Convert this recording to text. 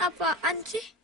apaan sih?